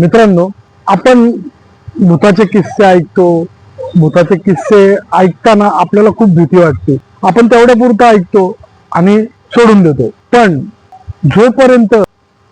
मित्रांनो आपण भूताचे किस्से ऐकतो. भूताचे किस्से ऐकताना आपल्याला खूप भीती वाटते. आपण तेवढ्या पुरतं ऐकतो आणि सोडून देतो. पण जोपर्यंत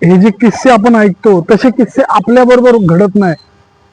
हे जे किस्से आपण ऐकतो तसे किस्से आपल्या बरोबर घडत नाही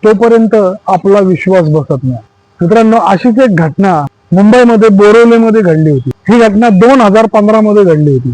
तोपर्यंत आपला विश्वास बसत नाही. मित्रांनो अशीच एक घटना मुंबईमध्ये बोरवलेमध्ये घडली होती. ही घटना दोन हजार पंधरा मध्ये घडली होती.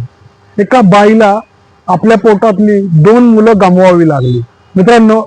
एका बाईला आपल्या पोटातली दोन मुलं गमवावी लागली. मित्रांनो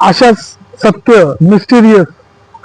अशाच सत्य मिस्टिरियस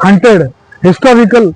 हंटेड हिस्टॉरिकल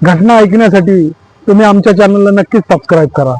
घटना ऐकण्यासाठी तुम्ही आमच्या चॅनलला नक्कीच सबस्क्राईब करा.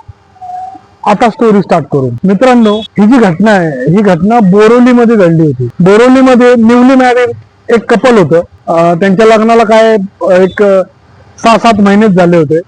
आता स्टोरी स्टार्ट करू. मित्रांनो ही जी घटना आहे ही घटना बोरोलीमध्ये घडली होती. बोरोलीमध्ये न्यूली मॅरिड एक कपल होतं. त्यांच्या लग्नाला काय एक सहा सात महिनेच झाले होते.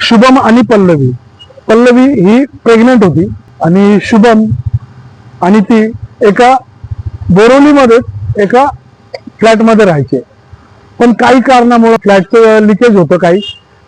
शुभम आणि पल्लवी. पल्लवी ही प्रेग्नेंट होती आणि शुभम आणि ती एका बोरोलीमध्येच एका फ्लॅटमध्ये राहायचे. पण काही कारणामुळे फ्लॅटचं लिकेज होतं काही.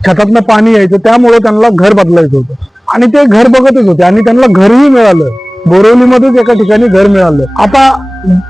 छतातनं पाणी यायचं त्यामुळे त्यांना घर बदलायचं होतं. आणि ते घर बघतच होते आणि त्यांना घरही मिळालं. बोरवलीमध्येच एका ठिकाणी घर मिळालं. आता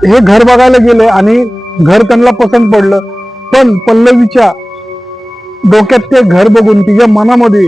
हे घर बघायला गेले आणि घर त्यांना पसंत पडलं. पण पल्लवीच्या डोक्यात ते घर बघून तिच्या मनामध्ये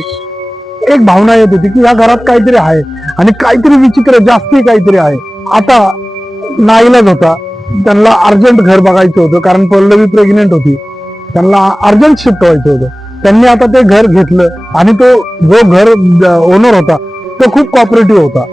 एक भावना येत होती की या घरात काहीतरी आहे. आणि काहीतरी विचित्र जास्ती काहीतरी आहे. आता नाईलाज होता. त्यांना अर्जंट घर बघायचं होतं कारण पल्लवी प्रेग्नेंट होती. त्यांना अर्जंट शिफ्ट व्हायचं होतं. त्यांनी आता ते घर घेतलं आणि तो जो घर ओनर होता तो खूप कॉपरेटिव्ह होता.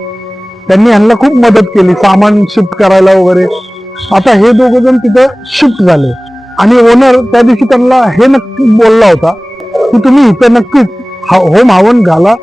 त्यांनी ह्यांना खूप मदत केली सामान शिफ्ट करायला वगैरे. आता हे दोघं जण तिथं शिफ्ट झाले. आणि ओनर त्या दिवशी त्यांना हे नक्की बोलला होता की तुम्ही इथं नक्कीच होम हावन घाला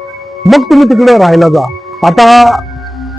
मग तुम्ही तिकडे राहायला जा. आता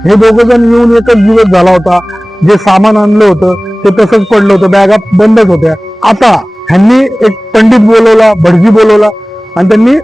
हे दोघ जण येऊन एकच दिवस झाला होता. जे सामान आणलं होतं ते तसंच पडलं होतं. बॅगा बंदच होत्या. आता ह्यांनी एक पंडित बोलवला भटजी बोलवला आणि त्यांनी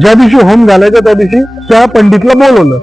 ज्या दिवशी होम घालायचा त्या दिवशी त्या पंडितला बोलवलं.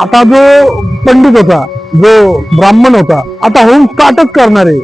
आता जो पंडित होता जो ब्राह्मण होता आता होम स्टार्टच करणार आहे.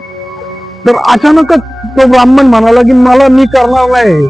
तर अचानकच तो ब्राह्मण म्हणाला की मला मी करणार नाही.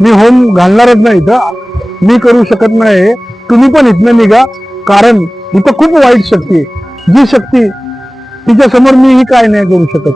मी होम घालणारच नाही इथं. मी करू शकत नाही. तुम्ही पण इथनं निघा. कारण इथं खूप वाईट शक्ती आहे. जी शक्ती तिच्या समोर मी ही काय नाही करू शकत.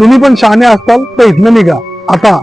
तुम्ही पण शहाणे असताल तर इथनं निघा. आता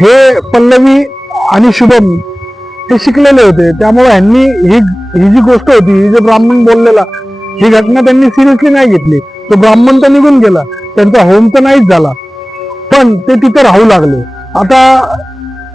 हे पल्लवी आणि शुभम हे शिकलेले होते. त्यामुळे ह्यांनी ही ही जी गोष्ट होती ही जे ब्राह्मण बोललेला ही घटना त्यांनी सिरियसली नाही घेतली. तो ब्राह्मण तर निघून गेला. त्यांचा होम तर नाहीच झाला. पण ते तिथं राहू लागले. आता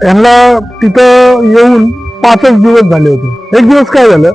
यांना तिथं येऊन पाचच दिवस झाले होते. एक दिवस काय झालं?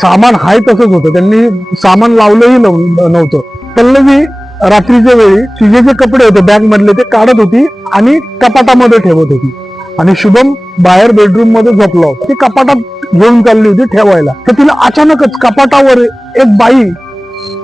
सामान हाय तसंच होतं. त्यांनी सामान लावलंही नव्हतं. पल्लवी रात्रीच्या वेळी तिचे जे कपडे होते बॅग मधले ते काढत होती आणि कपाटामध्ये ठेवत होती. आणि शुभम बाहेर बेडरूममध्ये झोपला होता. ती कपाटात घेऊन चालली होती ठेवायला. तर तिला अचानकच कपाटावर एक बाई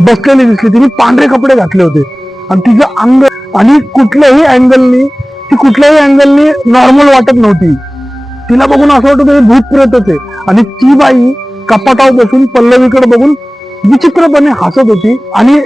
बसलेली दिसली. तिने पांढरे कपडे घातले होते. आणि तिचं अंग आणि कुठल्याही अँगलनी ती कुठल्याही अँगलनी नॉर्मल वाटत नव्हती. तिला बघून असं वाटत होतं भूत प्रेतच आहे. आणि ती बाई कपाटावर बसून पल्लवीकडे बघून विचित्रपणे हसत होती आणि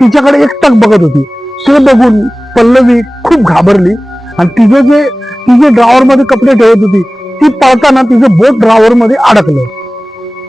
तिच्याकडे एकटक बघत होती. ते बघून पल्लवी खूप घाबरली आणि तिचे जे तिचे ड्रावर मध्ये कपडे ठेवत होती ती पळताना तिचं बोट ड्रावर मध्ये अडकलं.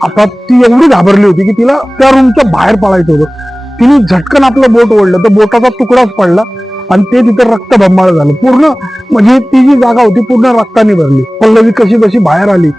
आता ती एवढी घाबरली होती की तिला त्या रूमच्या बाहेर पळायचं होतं. तिने झटकन आपलं बोट ओढलं तर बोटाचा तुकडाच पडला आणि ते तिथं रक्तभंबाळ झालं. पूर्ण म्हणजे ती जी जागा होती पूर्ण रक्ताने भरली. पल्लवी कशी कशी बाहेर आली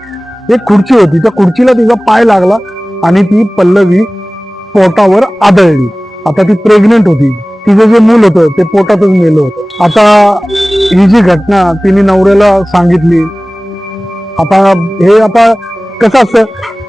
एक खुर्ची होती. त्या खुर्चीला तिचा पाय लागला आणि ती पल्लवी पोटावर आदळली. आता ती प्रेग्नेंट होती. तिचं जे मूल होतं ते पोटातच मेलं होतं. आता ही जी घटना तिने नवऱ्याला सांगितली आता हे आता कसं असतं?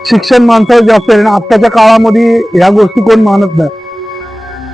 शिक्षण माणसावर जास्त आहे आत्ताच्या काळामध्ये ह्या गोष्टी कोण मानत नाही.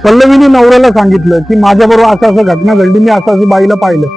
पल्लवीने नवऱ्याला सांगितलं की माझ्याबरोबर असं असं घटना घडली मी असं असं बाईला पाहिलं.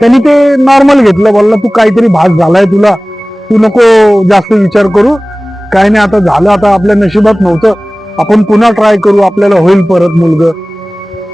त्यांनी ते नॉर्मल घेतलं. बोलला तू काहीतरी भास झालाय तुला. तू नको जास्त विचार करू. काय नाही आता झालं आता आपल्या नशिबात नव्हतं. आपण पुन्हा ट्राय करू आपल्याला होईल परत मुलगा.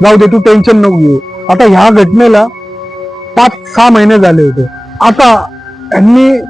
जाऊ दे तू टेन्शन नको घेऊ. आता ह्या घटनेला पाच सहा महिने झाले होते. आता यांनी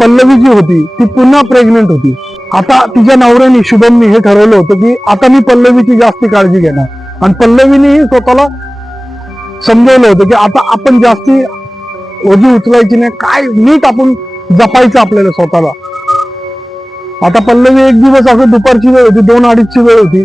पल्लवी जी होती ती पुन्हा प्रेग्नेंट होती. आता तिच्या नवऱ्याने शुभमनी हे ठरवलं होतं की आता मी पल्लवीची जास्ती काळजी घेणार. आणि पल्लवीनेही स्वतःला समजवलं होतं की आता आपण जास्ती ओझी उचलायची नाही. काय नीट आपण जपायचं आपल्याला स्वतःला. आता पल्लवी एक दिवस असं दुपारची वेळ होती दोन अडीचची वेळ होती.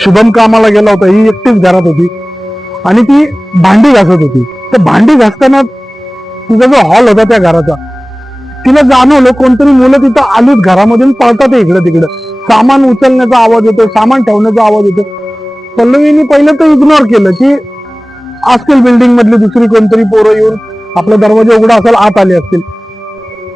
शुभम कामाला गेला होता ही एकटीच घरात होती. आणि ती भांडी घासत होती. तर भांडी घासताना तिचा जो हॉल होता त्या घराचा तिला जाणवलं कोणतरी मुलं तिथं आलीच घरामधून पळतात इकडं तिकडं. सामान उचलण्याचा आवाज येतो सामान ठेवण्याचा आवाज येतो. पल्लवीने पहिलं तर इग्नोर केलं की असतील बिल्डिंग मधली दुसरी कोणतरी पोरं येऊन आपला दरवाजा उघडा असेल आत आले असतील.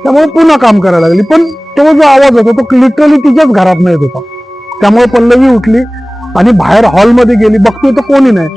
त्यामुळे पुन्हा काम करायला लागली. पण तो जो आवाज होता तो लिटरली तिच्याच घरात येत होता. त्यामुळे पल्लवी उठली आणि बाहेर हॉलमध्ये गेली. बघतोय तर कोणी नाही.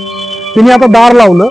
तिने आता दार लावलं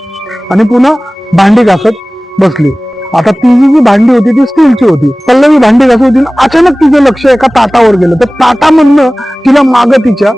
आणि पुन्हा भांडी घासत बसली. आता ती जी भांडी होती ती स्टीलची होती. पल्लवी भांडी घासत होती आणि अचानक तिचं लक्ष एका ताटावर गेलं. तर ताटामधनं तिला माग तिच्या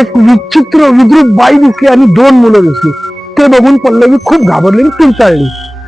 एक विचित्र विद्रुप बाई दिसली आणि दोन मुलं दिसली. ते बघून पल्लवी खूप घाबरली आणि किंचाळली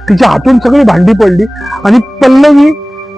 तिच्या हातून सगळी भांडी पडली आणि पल्लवी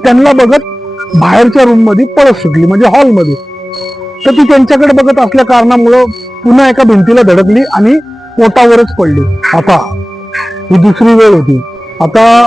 त्यांना बघत बाहेरच्या रूममध्ये पळत सुटली म्हणजे हॉलमध्ये तर ती त्यांच्याकडे बघत असल्या कारणामुळं पुन्हा एका भिंतीला धडकली आणि पोटावरच पडली. आता ही दुसरी वेळ होती. आता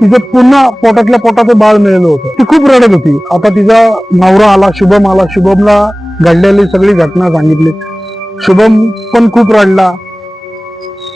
तिचं पुन्हा पोटातल्या पोटाचं बाळ मिळालं होतं. ती खूप रडत होती. आता तिचा नवरा आला शुभम आला. शुभमला घडलेली सगळी घटना सांगितली. शुभम पण खूप रडला.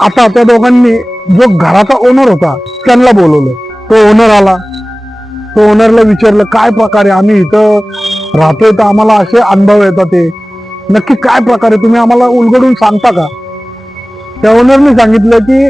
आता त्या दोघांनी जो घराचा ओनर होता त्यांना बोलवलं. तो ओनर आला. तो ओनरला विचारलं काय प्रकारे आम्ही इथं राहतोय तर आम्हाला असे अनुभव येतात ते. नक्की काय प्रकारे तुम्ही आम्हाला उलगडून सांगता का? त्या ओनरने सांगितलं की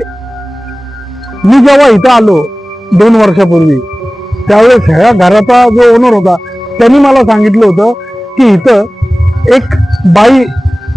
मी जेव्हा इथं आलो दोन वर्षापूर्वी त्यावेळेस ह्या घराचा जो ओनर होता त्यांनी मला सांगितलं होतं की इथं एक बाई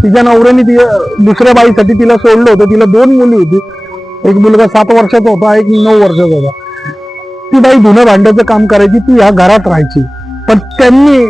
तिच्या नवऱ्याने ती दुसऱ्या बाईसाठी तिला सोडलं होतं. तिला दोन मुली होती. एक मुलगा सात वर्षाचा होता एक नऊ वर्षाचा होता. ती बाई धुणं भांड्याचं काम करायची ती ह्या घरात राहायची. पण त्यांनी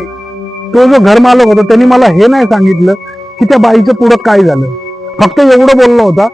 तो जो घर मालक होता त्यांनी मला हे नाही सांगितलं की त्या बाईचं पुढं काय झालं. फक्त एवढं बोलला होता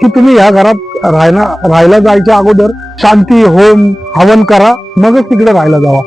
की तुम्ही ह्या घरात राहायला राहायला जायच्या अगोदर शांती होम हवन करा मगच तिकडे राहायला जावा.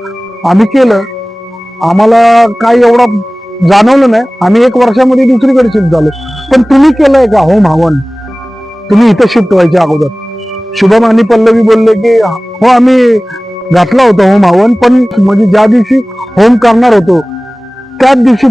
आम्ही केलं. आम्हाला काय एवढा जाणवलं नाही. आम्ही एक वर्षामध्ये दुसरीकडे शिफ्ट झालो. पण तुम्ही केलंय का होम हवन? तुम्ही इथं शिफ्ट व्हायच्या अगोदर. शुभम आणि पल्लवी बोलले की हो आम्ही घातला होता होम हवन पण म्हणजे ज्या दिवशी होम करणार होतो त्याच दिवशी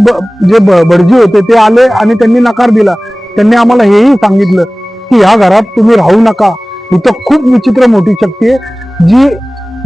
जे भटजी होते ते आले आणि त्यांनी नकार दिला. त्यांनी आम्हाला हेही सांगितलं की ह्या घरात तुम्ही राहू नका. इथं खूप विचित्र मोठी शक्ती आहे जी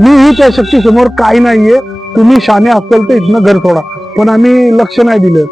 मी ही त्या शक्ती समोर काही नाहीये. तुम्ही शाने असाल तर इथनं घर सोडा. पण आम्ही लक्ष नाही दिलं.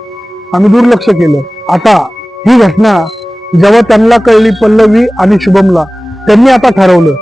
आम्ही दुर्लक्ष केलं. आता ही घटना जेव्हा त्यांना कळली पल्लवी आणि शुभमला त्यांनी आता ठरवलं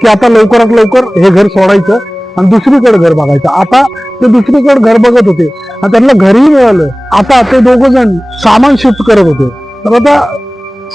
की आता लवकरात लवकर हे घर सोडायचं आणि दुसरीकडे घर बघायचं. आता ते दुसरीकडे घर बघत होते आणि त्यांना घरही मिळालं. आता ते दोघ जण सामान शिफ्ट करत होते. तर आता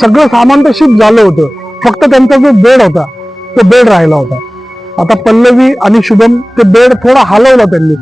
सगळं सामान तर शिफ्ट झालं होतं. फक्त त्यांचा जो बेड होता तो बेड राहिला होता. आता पल्लवी आणि शुभम ते बेड थोडा हलवला त्यांनी.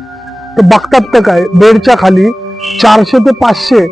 तर बघतात तर काय बेडच्या खाली चारशे ते पाचशे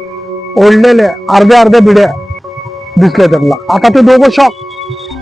ओढलेल्या अर्ध्या अर्ध्या बिड्या दिसल्या त्यांना. आता ते दोघं शॉक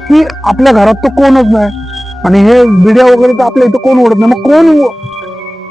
की आपल्या घरात तर कोणच नाही. आणि हे बिड्या वगैरे तर आपल्या इथं कोण ओढत नाही. मग कोण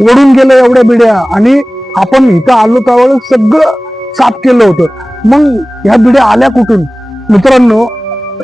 ओढून गेलं एवढ्या बिड्या? आणि आपण इथं आलो त्यावेळेस सगळं साफ केलं होतं. मग ह्या बिड्या आल्या कुठून? मित्रांनो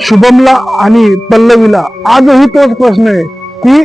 शुभमला आणि पल्लवीला. आजही तोच प्रश्न आहे की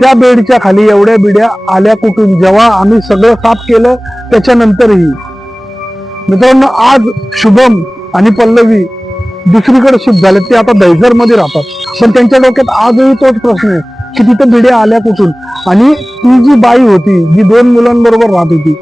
त्या बेडच्या खाली एवढ्या बिड्या आल्या कुठून? जेव्हा आम्ही सगळं साफ केलं त्याच्यानंतरही. मित्रांनो आज शुभम आणि पल्लवी दुसरीकडे शिफ्ट झाले. ते आता दैजरमध्ये राहतात. पण त्यांच्या डोक्यात आजही तोच प्रश्न आहे की तिथं भिड्या आल्या कुठून? आणि ती जी बाई होती जी दोन मुलांबरोबर राहत होती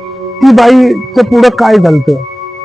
ती बाईचं पुढं काय झालं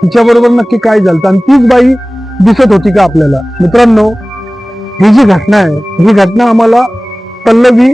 तिच्या बरोबर नक्की काय झालं आणि तीच बाई दिसत होती का आपल्याला? मित्रांनो ही जी घटना आहे ही घटना आम्हाला पल्लवी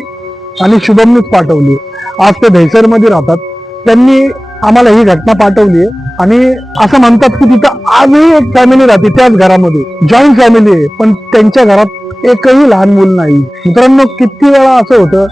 आणि शुभमनीच पाठवली आज ते दहिसरमध्ये राहतात. त्यांनी आम्हाला ही घटना पाठवली आहे. आणि असं म्हणतात की तिथं आजही एक फॅमिली राहते त्याच घरामध्ये. जॉईंट फॅमिली आहे पण त्यांच्या घरात एकही लहान मूल नाही. मित्रांनो किती वेळा असं होतं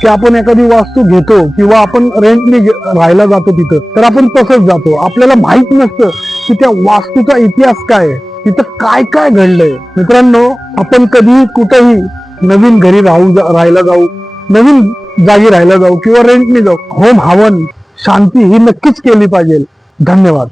की आपण एखादी वास्तू घेतो किंवा आपण रेंटनी राहायला जातो तिथं तर आपण तसंच जातो. आपल्याला माहीत नसतं की त्या वास्तूचा इतिहास काय तिथं काय काय घडलंय. मित्रांनो आपण कधीही कुठेही नवीन घरी राहू राहायला जाऊ नवीन जागी राहायला जाऊ किंवा रेंटने जाऊ होम हवन शांती ही नक्कीच केली पाहिजे. धन्यवाद.